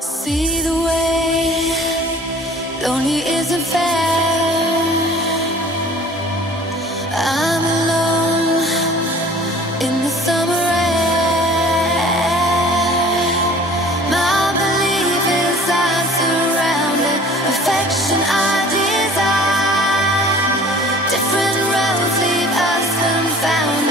see the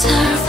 And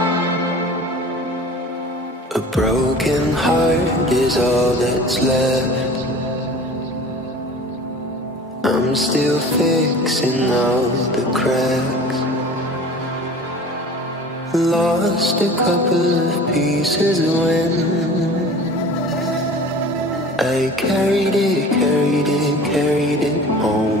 I carried it, carried it, carried it home.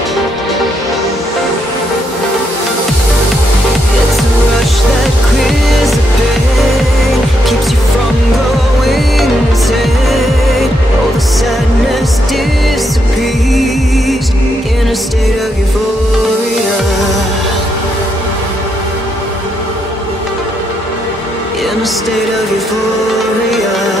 in a state of euphoria.